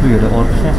Wih ada orbsnya.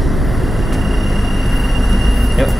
Yuk.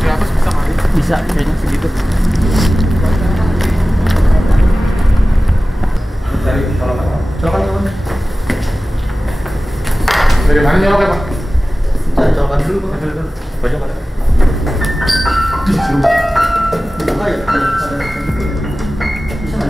Berapa sih bisa mari? Bisa kayaknya segitu. Dari colokan. Colokan. Dari mana nyoloknya pak? Cari colokan dulu dulu. Pojok ada.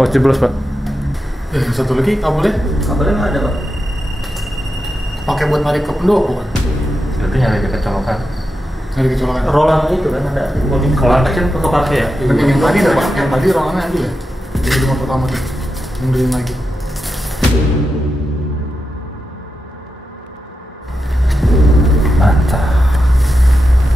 Oh, jeblos, Pak. Eh, satu lagi kabelnya Kabarnya nggak ada, Pak. Pakai buat narik ke pendopo kan? Itu nyari dekat colokan. Dari kecolokan. Roland itu kan ada mobil kalau kecil ke kepake ya. Yang, yang tadi ada pak, yang tadi rolangannya ambil ya. Jadi rumah pertama tuh, mundurin lagi.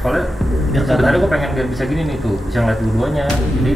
Soalnya Biar sebenarnya gue pengen biar bisa gini nih tuh bisa ngeliat dua-duanya. Jadi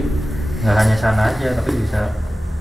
nggak hanya sana aja tapi bisa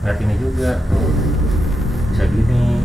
ngeliat ini juga tuh. Bisa gini.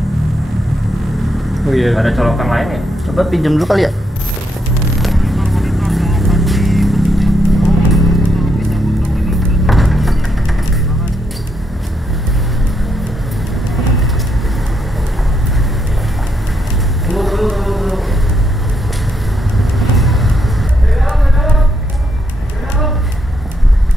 Oh iya. Ada colokan lain ya coba pinjam dulu kali ya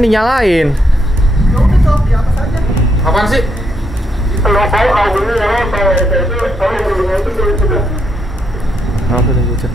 Kan dinyalain. Apaan sih? Bocah?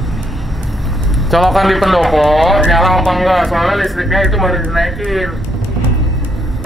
Colokan di pendopo, nyala apa enggak? Soalnya listriknya itu baru dinaikin.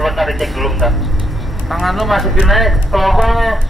coba cari cek dulu bentar Tangan lu masukin aja ke lubangnya.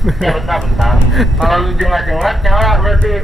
ya bentar bentar Kalau lu jengat-jengat nyala berarti.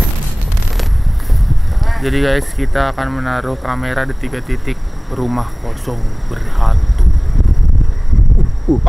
Jadi guys, kita akan menaruh kamera di tiga titik rumah kosong berhantu.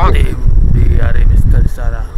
Tim di hari Mister Sarah.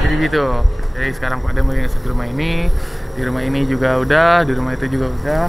Jadi gitu. Jadi sekarang Pak Demo yang di rumah ini, di rumah ini juga udah, di rumah itu juga udah.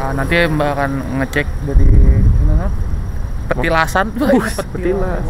Nah, nanti Mbak akan ngecek dari mana? Petilasan. Ini petilas.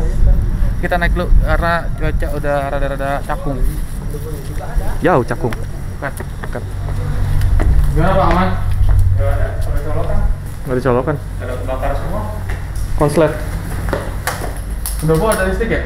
Kita naik dulu karena cuaca udah rada-rada cakung. Jauh cakung. Kat. Gimana Pak Aman? nggak ada sampai colokan Nggak dicolokan. ada kebakar semua Konslet. Udah bawa ada listrik ya?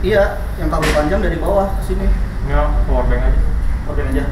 iya yang kabel panjang dari bawah ke sini nggak power bank aja oke aja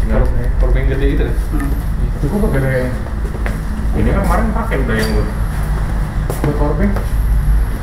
tinggal Power bank gede itu. hmm. Cukup gak gede ini kan kemarin pakai udah yang gue buat power bank?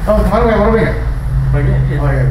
Oh kemarin pakai power bank ya? lagi Oh iya.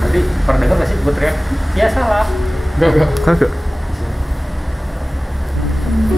tadi pernah dengar nggak sih gue teriak ya salah Kagak.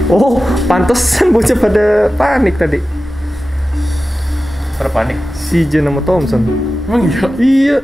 Oh, pantesan bocah pada panik tadi. terpanik Si Jen sama Thompson. Emang iya? Iya.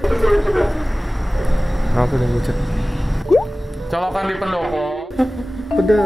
Apa nih bocah? Colokan di pendopo. Pada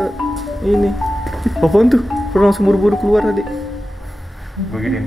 ini. Apaan tuh? Pernah langsung buru-buru keluar tadi. Gue gini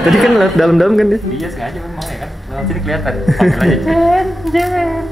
Tadi kan lewat dalam-dalam kan dia. iya sengaja memang ya kan? Lewat sini kelihatan. Panggil aja. Jen jen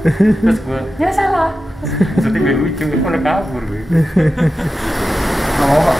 terus gue ya salah. Maksudnya biar lucu gue udah kabur gue Nggak mau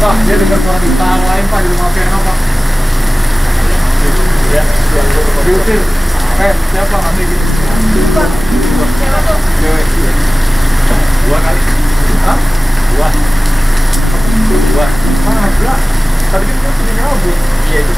Pak, dia dengar suara bintang lain Pak di rumah Firna Pak. Ya, diusir. Eh, siapa gitu? Siapa tuh? Cewek. Iya. Dua kali. Hah? Dua. Dua. Ah, Tadi kan Iya, itu.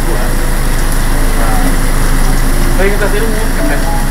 Nah kita sini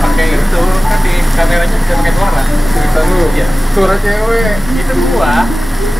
pakai itu kan di kameranya bisa pakai suara. Cerita dulu Iya. suara cewek. Itu dua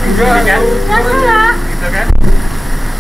enggak Ini kan? Nggak salah, itu kan?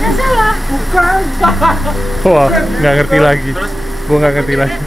Nggak salah. bukan. Wah, nggak ngerti lagi. terus? Gua nggak ngerti lagi.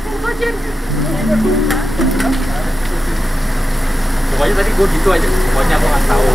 Pokoknya tadi gue gitu aja. Pokoknya gue nggak tahu.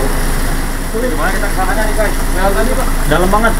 Gimana kita ke sananya nih guys? Nah tadi pak. Dalam banget.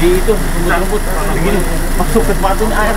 Di itu rumput-rumput begini. Masuk ke sepatu ini air.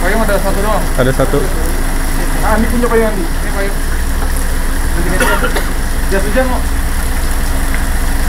payung ada satu doang Ada satu. ah ini punya payung Andi ini payung jas hujan mau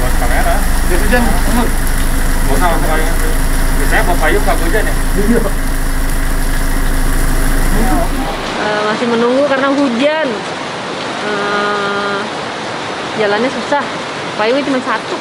buat kamera jas hujan Umur. gue sama sekali biasanya bawa payung kak hujan ya masih menunggu karena hujan. Eh, jalannya susah. Payungnya cuma satu.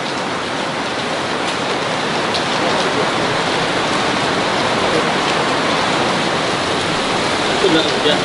Itu nggak hujan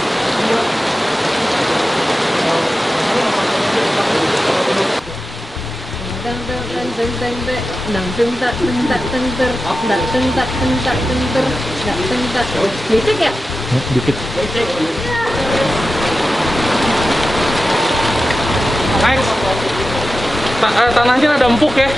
Teng teng teng teng teng teng. Dang teng tak teng tak teng ter. Dak teng tak teng tak teng ter. Dak teng tak. Licik ya? Dikit. Ta eh, tanahnya ada empuk ya.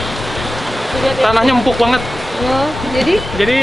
Tanahnya empuk banget. Oh, jadi Jadi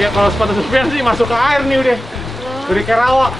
ya kalau sepatu Sofian sih masuk ke air nih udah. Kayak rawa.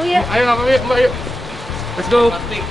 oh ya. Ayo nggak apa-apa, Mbak, yuk. Let's go. Pegang.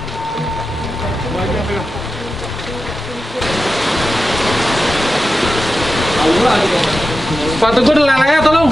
Sepatu gue udah leleh tolong.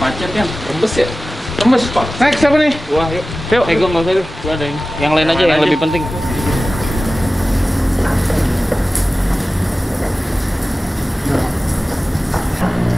macet kan rembes ya Tembus, Pak. Next siapa nih? wah yuk Yuk. eh gue nggak usah dulu gue ada ini yang lain aja yang lebih penting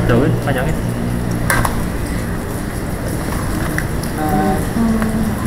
jauhin panjangin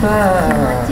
Mas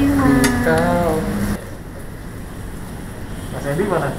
Edi mana?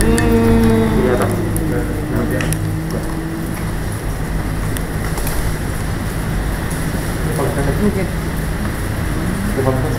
di atas Kalau pendek mungkin. Depan pun.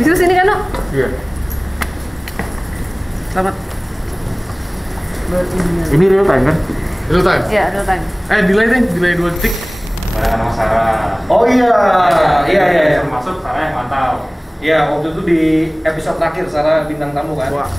Bisa sini kan, Nuk? Iya. Selamat. Ini real time kan? Real time. Ya, real time. Eh, delay deh, delay 2 detik. barengan sama Sarah Oh iya. Iya iya iya. masuk Sarah yang mantau Iya, waktu itu di episode terakhir Sarah bintang tamu kan. Wah.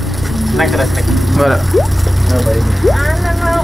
naik terus naik Enggak ada. Anak mau.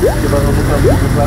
Coba ngebuka buka.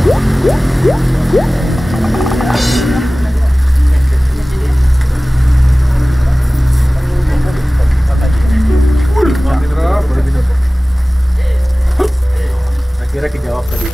Akhirnya kejawab tadi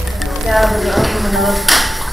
Ya, berdoa menurut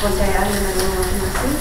kepercayaan dan agama masing-masing.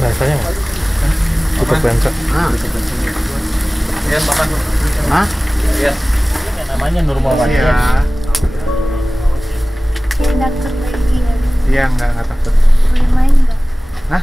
Rasanya nggak? Cukup lensa. ya makan Hah? ya namanya normal Iya. Datang lagi ya. Iya, enggak enggak takut. Boleh main nggak? Hah?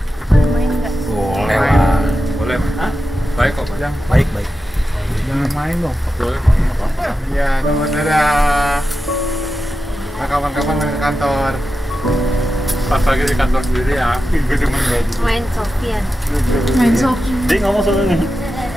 Boleh boleh lah boleh Hah? baik kok Pak. Jangan Baik baik. jangan main dong. boleh Iya, teman dadah. Nah, kapan-kapan main ke kantor. pas lagi di kantor sendiri ya gue demen banget Main Sofian. Main Sofian. Dia ngomong soal ini.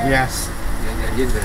Yes. janjiin deh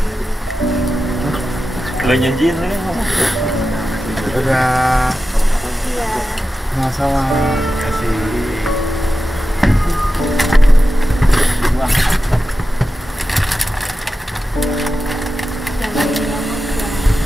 Lo nyanyiin lo ngomong. Udah Iya. masalah. Kasih.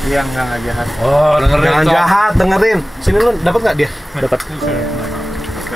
Iya enggak enggak jahat. Oh, dengerin. Jangan jahat, dengerin. Sini lu dapat nggak dia? Dapat.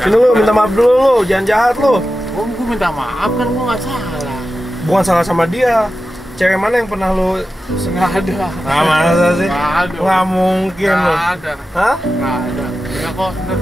Sini lu minta maaf dulu lu, jangan jahat lu. Oh, gue minta maaf kan gue nggak salah. Bukan salah sama dia. Cewek mana yang pernah lu Nggak ada. Nah, masa sih? Nggak ada. Nggak mungkin lu. Nggak ada. Hah? Nggak ada. Enggak kok, bener.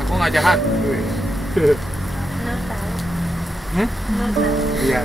Aku nggak jahat. Hmm? Iya.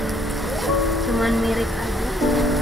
Cuman mirip aja.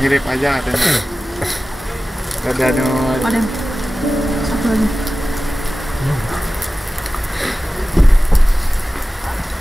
Mirip aja katanya. Ada Nur. Ada. Satu lagi.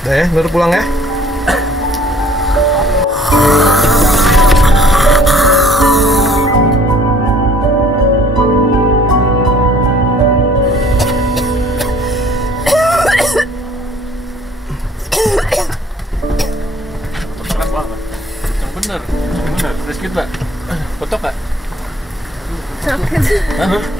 Udah ya, Nur pulang ya.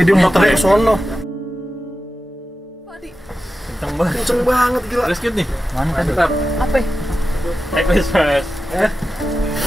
Dia dia motornya ke sono. Kenceng banget. Kenceng banget gila. Rescue nih. Mantap. Apa? Checklist, Mas.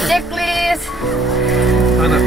Checklist. Mana?